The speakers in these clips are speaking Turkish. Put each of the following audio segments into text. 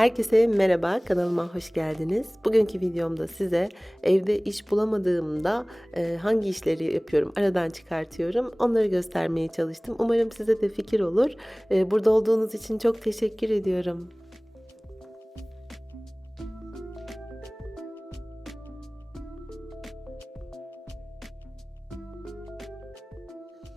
Herkese merhaba, kanalıma hoş geldiniz. Bugünkü videomda size evde iş bulamadığımda e, hangi işleri yapıyorum, aradan çıkartıyorum, onları göstermeye çalıştım. Umarım size de fikir olur. E, burada olduğunuz için çok teşekkür ediyorum.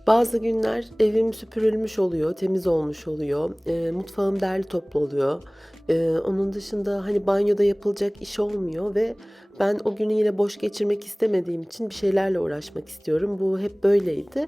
Bazı günler evim süpürülmüş oluyor, temiz olmuş oluyor. Eee, mutfağım derli toplu oluyor. Eee, onun dışında hani banyoda yapılacak iş olmuyor ve ben o günü yine boş geçirmek istemediğim için bir şeylerle uğraşmak istiyorum. Bu hep böyleydi.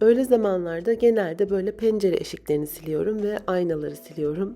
Öyle zamanlarda genelde böyle pencere eşiklerini siliyorum ve aynaları siliyorum.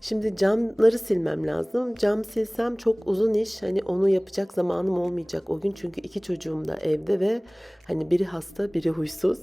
Şimdi camları silmem lazım. Cam silsem çok uzun iş. Hani onu yapacak zamanım olmayacak o gün. Çünkü iki çocuğum da evde ve hani biri hasta, biri huysuz.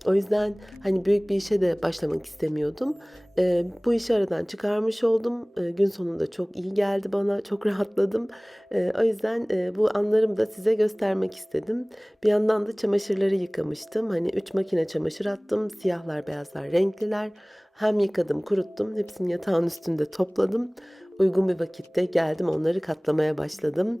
O yüzden hani büyük bir işe de başlamak istemiyordum. Eee, bu işi aradan çıkarmış oldum. Eee, gün sonunda çok iyi geldi bana. Çok rahatladım. Eee, o yüzden, eee, bu anlarımı da size göstermek istedim. Bir yandan da çamaşırları yıkamıştım. Hani 3 makine çamaşır attım. Siyahlar, beyazlar, renkliler. Hem yıkadım, kuruttum. Hepsini yatağın üstünde topladım. Uygun bir vakitte geldim onları katlamaya başladım.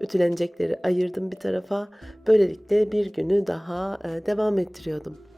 Ütülenecekleri ayırdım bir tarafa. Böylelikle bir günü daha, eee, devam ettiriyordum.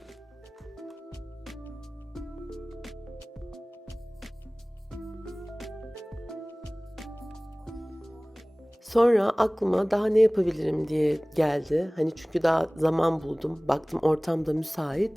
Sonra aklıma daha ne yapabilirim diye geldi. Hani çünkü daha zaman buldum. Baktım ortam da müsait.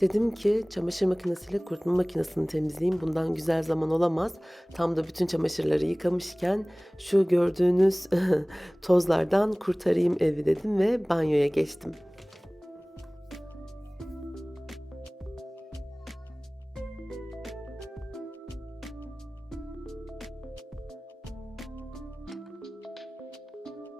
Dedim ki çamaşır makinesiyle kurutma makinesini temizleyeyim. Bundan güzel zaman olamaz. Tam da bütün çamaşırları yıkamışken şu gördüğünüz tozlardan kurtarayım evi dedim ve banyoya geçtim.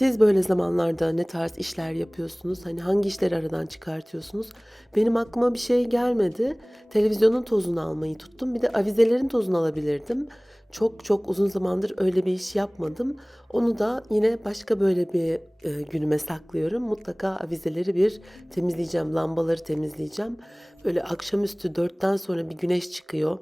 Siz böyle zamanlarda ne tarz işler yapıyorsunuz? Hani hangi işleri aradan çıkartıyorsunuz? Benim aklıma bir şey gelmedi. Televizyonun tozunu almayı tuttum. Bir de avizelerin tozunu alabilirdim. Çok çok uzun zamandır öyle bir iş yapmadım. Onu da yine başka böyle bir e, günüme saklıyorum. Mutlaka avizeleri bir temizleyeceğim, lambaları temizleyeceğim. Böyle akşamüstü dörtten sonra bir güneş çıkıyor.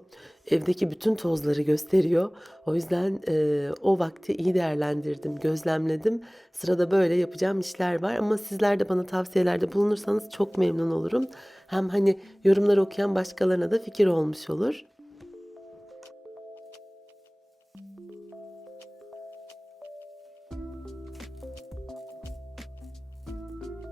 Evdeki bütün tozları gösteriyor. O yüzden e, o vakti iyi değerlendirdim, gözlemledim. Sırada böyle yapacağım işler var ama sizler de bana tavsiyelerde bulunursanız çok memnun olurum. Hem hani yorumları okuyan başkalarına da fikir olmuş olur.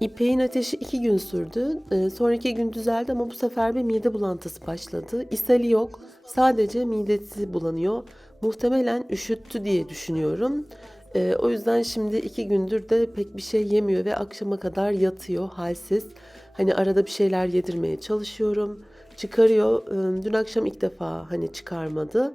İpeğin ateşi iki gün sürdü. Ee, sonraki gün düzeldi ama bu sefer bir mide bulantısı başladı. İshali yok. Sadece midesi bulanıyor. Muhtemelen üşüttü diye düşünüyorum. Ee, o yüzden şimdi iki gündür de pek bir şey yemiyor ve akşama kadar yatıyor halsiz. Hani arada bir şeyler yedirmeye çalışıyorum. Çıkarıyor. Ee, dün akşam ilk defa hani çıkarmadı.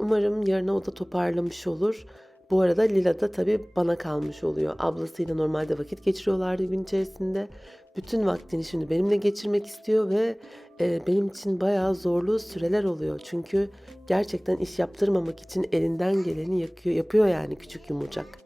Umarım yarına o da toparlamış olur. Bu arada Lila da tabii bana kalmış oluyor. Ablasıyla normalde vakit geçiriyorlardı gün içerisinde. Bütün vaktini şimdi benimle geçirmek istiyor ve e, benim için bayağı zorlu süreler oluyor. Çünkü gerçekten iş yaptırmamak için elinden geleni yapıyor, yapıyor yani küçük yumurcak.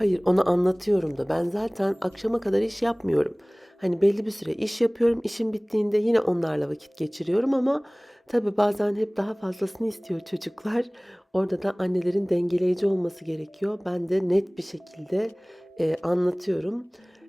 Hayır, ona anlatıyorum da ben zaten akşama kadar iş yapmıyorum. Hani belli bir süre iş yapıyorum. İşim bittiğinde yine onlarla vakit geçiriyorum ama tabii bazen hep daha fazlasını istiyor çocuklar. Orada da annelerin dengeleyici olması gerekiyor. Ben de net bir şekilde e, anlatıyorum.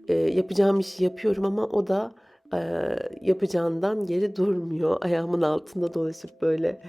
E, yapacağım işi yapıyorum ama o da yapacağından geri durmuyor. Ayağımın altında dolaşıp böyle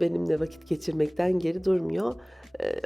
benimle vakit geçirmekten geri durmuyor.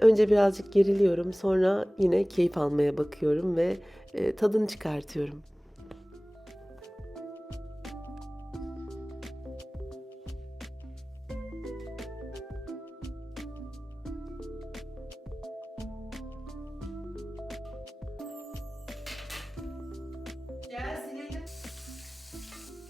Önce birazcık geriliyorum, sonra yine keyif almaya bakıyorum ve, tadını çıkartıyorum.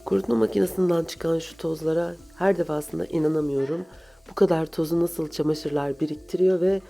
Kurutma makinesinden çıkan şu tozlara her defasında inanamıyorum. Bu kadar tozu nasıl çamaşırlar biriktiriyor ve,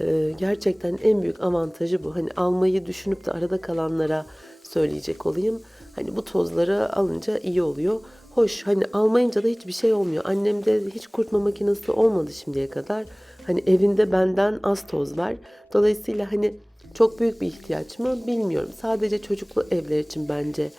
eee, gerçekten en büyük avantajı bu. Hani almayı düşünüp de arada kalanlara söyleyecek olayım. Hani bu tozları alınca iyi oluyor. hoş hani almayınca da hiçbir şey olmuyor. Annemde hiç kurutma makinesi olmadı şimdiye kadar. Hani evinde benden az toz var. Dolayısıyla hani çok büyük bir ihtiyaç mı bilmiyorum. Sadece çocuklu evler için bence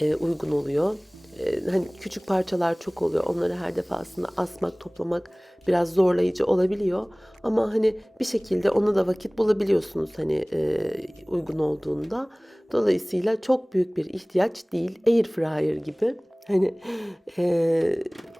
e, uygun oluyor. E, hani küçük parçalar çok oluyor. Onları her defasında asmak, toplamak biraz zorlayıcı olabiliyor. Ama hani bir şekilde ona da vakit bulabiliyorsunuz hani e, uygun olduğunda. Dolayısıyla çok büyük bir ihtiyaç değil. Air fryer gibi. Hani e,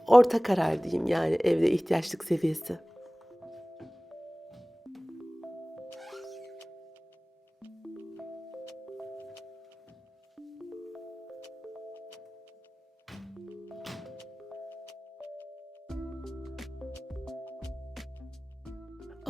orta karar diyeyim yani evde ihtiyaçlık seviyesi.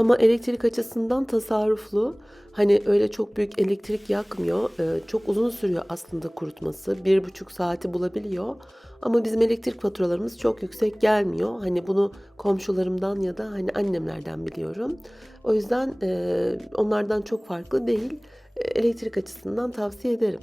Ama elektrik açısından tasarruflu. Hani öyle çok büyük elektrik yakmıyor. Ee, çok uzun sürüyor aslında kurutması. Bir buçuk saati bulabiliyor. Ama bizim elektrik faturalarımız çok yüksek gelmiyor. Hani bunu komşularımdan ya da hani annemlerden biliyorum. O yüzden e, onlardan çok farklı değil. Elektrik açısından tavsiye ederim.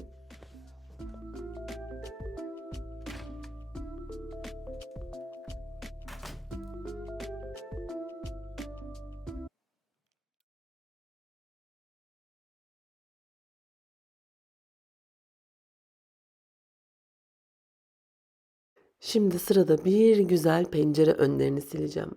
Şimdi sırada bir güzel pencere önlerini sileceğim.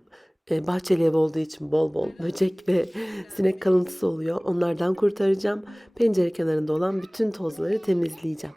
Eee, bahçeli ev olduğu için bol bol böcek ve sinek kalıntısı oluyor. Onlardan kurtaracağım. Pencere kenarında olan bütün tozları temizleyeceğim.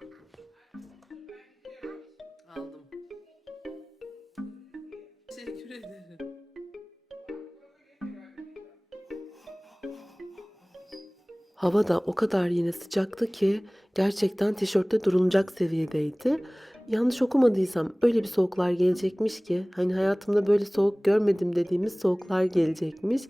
Hava da o kadar yine sıcaktı ki gerçekten tişörtte durulacak seviyedeydi. Yanlış okumadıysam öyle bir soğuklar gelecekmiş ki hani hayatımda böyle soğuk görmedim dediğimiz soğuklar gelecekmiş.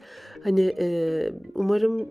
Hani e, umarım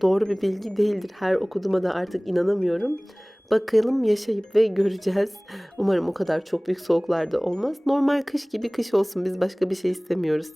doğru bir bilgi değildir. Her okuduğuma da artık inanamıyorum. Bakalım yaşayıp ve göreceğiz. Umarım o kadar çok büyük soğuklar da olmaz. Normal kış gibi kış olsun biz başka bir şey istemiyoruz.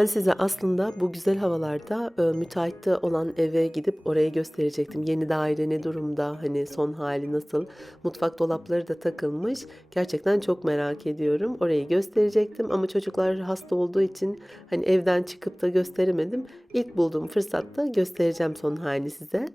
Ben size aslında bu güzel havalarda e, müteahhitte olan eve gidip orayı gösterecektim. Yeni daire ne durumda, hani son hali nasıl, mutfak dolapları da takılmış. Gerçekten çok merak ediyorum. Orayı gösterecektim ama çocuklar hasta olduğu için hani evden çıkıp da gösteremedim. İlk bulduğum fırsatta göstereceğim son halini size.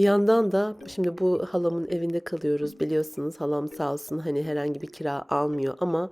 Bir yandan da şimdi bu halamın evinde kalıyoruz biliyorsunuz. Halam sağ olsun hani herhangi bir kira almıyor ama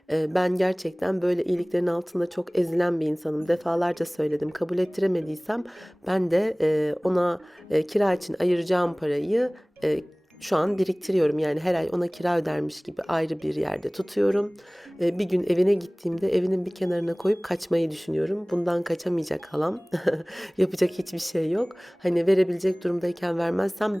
e, ben gerçekten böyle iyiliklerin altında çok ezilen bir insanım. Defalarca söyledim. Kabul ettiremediysem ben de e, ona e, kira için ayıracağım parayı e, şu an biriktiriyorum. Yani her ay ona kira ödermiş gibi ayrı bir yerde tutuyorum. E, bir gün evine gittiğimde evinin bir kenarına koyup kaçmayı düşünüyorum. Bundan kaçamayacak halam. Yapacak hiçbir şey yok. Hani verebilecek durumdayken vermezsem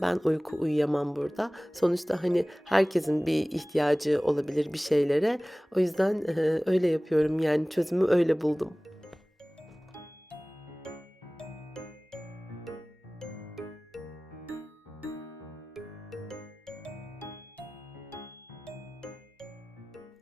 ben uyku uyuyamam burada. Sonuçta hani herkesin bir ihtiyacı olabilir bir şeylere. O yüzden öyle yapıyorum. Yani çözümü öyle buldum.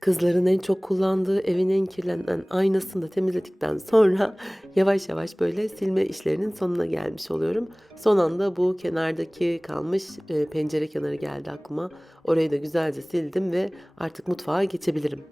Kızların en çok kullandığı evin en kirlenen aynasını da temizledikten sonra yavaş yavaş böyle silme işlerinin sonuna gelmiş oluyorum. Son anda bu kenardaki kalmış e, pencere kenarı geldi aklıma. Orayı da güzelce sildim ve artık mutfağa geçebilirim.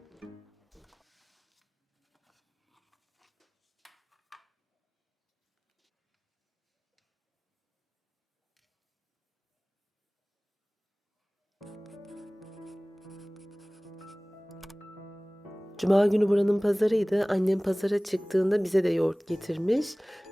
Cuma günü buranın pazarıydı. Annem pazara çıktığında bize de yoğurt getirmiş.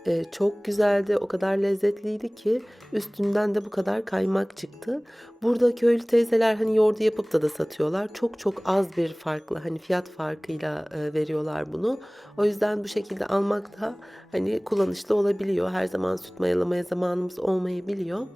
Ee, çok güzeldi, o kadar lezzetliydi ki üstünden de bu kadar kaymak çıktı. Burada köylü teyzeler hani yoğurdu yapıp da da satıyorlar. Çok çok az bir farklı hani fiyat farkıyla e, veriyorlar bunu. O yüzden bu şekilde almak da hani kullanışlı olabiliyor. Her zaman süt mayalamaya zamanımız olmayabiliyor.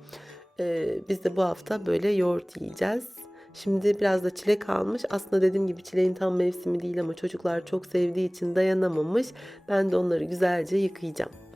Ee, biz de bu hafta böyle yoğurt yiyeceğiz. Şimdi biraz da çilek almış. Aslında dediğim gibi çileğin tam mevsimi değil ama çocuklar çok sevdiği için dayanamamış. Ben de onları güzelce yıkayacağım.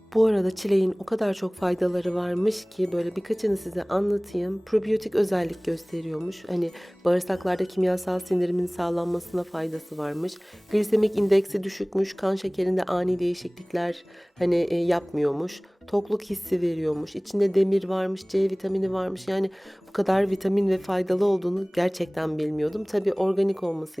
Bu arada çileğin o kadar çok faydaları varmış ki böyle birkaçını size anlatayım. Probiyotik özellik gösteriyormuş. Hani bağırsaklarda kimyasal sindirimin sağlanmasına faydası varmış. Glisemik indeksi düşükmüş. Kan şekerinde ani değişiklikler hani e, yapmıyormuş. Tokluk hissi veriyormuş. İçinde demir varmış, C vitamini varmış. Yani bu kadar vitamin ve faydalı olduğunu gerçekten bilmiyordum. Tabii organik olması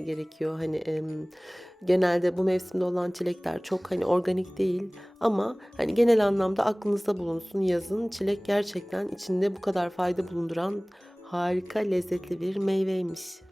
gerekiyor. Hani em, genelde bu mevsimde olan çilekler çok hani organik değil ama hani genel anlamda aklınızda bulunsun yazın çilek gerçekten içinde bu kadar fayda bulunduran harika lezzetli bir meyveymiş.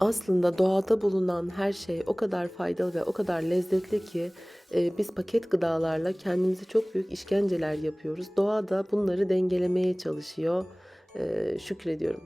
Aslında doğada bulunan her şey o kadar faydalı ve o kadar lezzetli ki e, biz paket gıdalarla kendimize çok büyük işkenceler yapıyoruz. Doğa da bunları dengelemeye çalışıyor. E, şükrediyorum.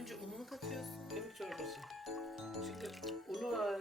Önce ununu katıyorsun. Kemik çorbası.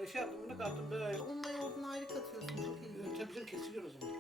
E, şey yaptım, unu kattım böyle. Unla yoğurdunu ayrı katıyorsun. Çok iyi. Tabii kesiliyor o zaman.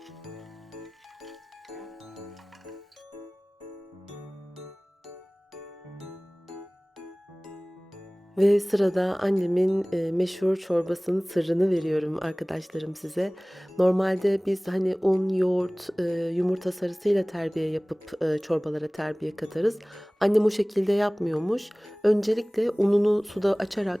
Ve sırada annemin e, meşhur çorbasının sırrını veriyorum arkadaşlarım size. Normalde biz hani un, yoğurt, e, yumurta sarısıyla terbiye yapıp e, çorbalara terbiye katarız. Annem o şekilde yapmıyormuş. Öncelikle ununu suda açarak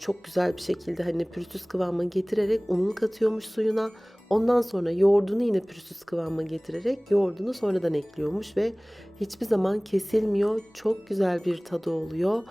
çok güzel bir şekilde hani pürüzsüz kıvama getirerek ununu katıyormuş suyuna. Ondan sonra yoğurdunu yine pürüzsüz kıvama getirerek yoğurdunu sonradan ekliyormuş ve hiçbir zaman kesilmiyor. Çok güzel bir tadı oluyor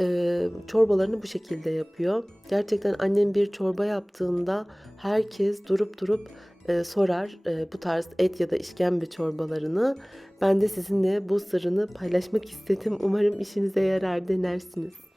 e, çorbalarını bu şekilde yapıyor. Gerçekten annem bir çorba yaptığında herkes durup durup e, sorar e, bu tarz et ya da işkembe çorbalarını. Ben de sizinle bu sırrını paylaşmak istedim. Umarım işinize yarar denersiniz.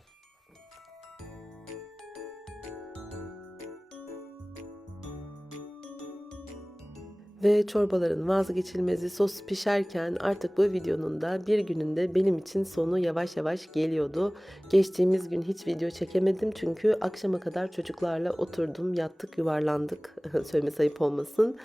Ve çorbaların vazgeçilmezi sos pişerken artık bu videonun da bir gününde benim için sonu yavaş yavaş geliyordu. Geçtiğimiz gün hiç video çekemedim çünkü akşama kadar çocuklarla oturdum, yattık, yuvarlandık. Söyleme sayıp olmasın.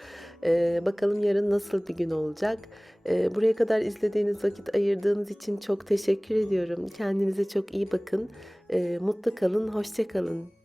Ee, bakalım yarın nasıl bir gün olacak. Ee, buraya kadar izlediğiniz vakit ayırdığınız için çok teşekkür ediyorum. Kendinize çok iyi bakın. Ee, mutlu kalın, hoşça kalın.